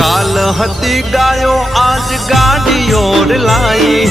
काल हती गायो, आज गाड़ी और लाई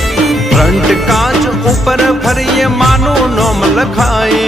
फ्रंट कांच ऊपर भरिए मानो नोम लखाई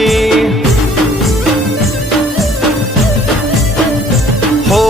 हो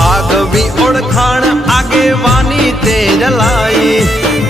आग आगवी ओळखाण आगे वानी ते जलाई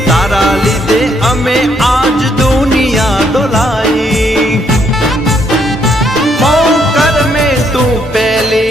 तारा ली दे अमे आज दुनिया दुलाई हो कर में तू पहली,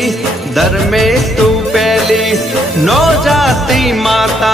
दर में तू चली नौ जाती माता,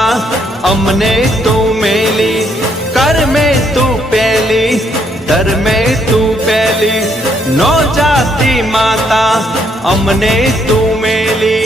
अमने तू मेली, कर में तू पहली, दर में तू पहली नौ जाती माता, अमने तू मेली।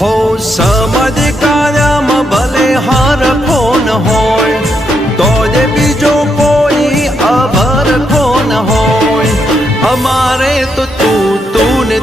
हो समझ का नाम भले हार कौन हो तो ये जो कोई अभर कौन हो हमारे तो तू तूने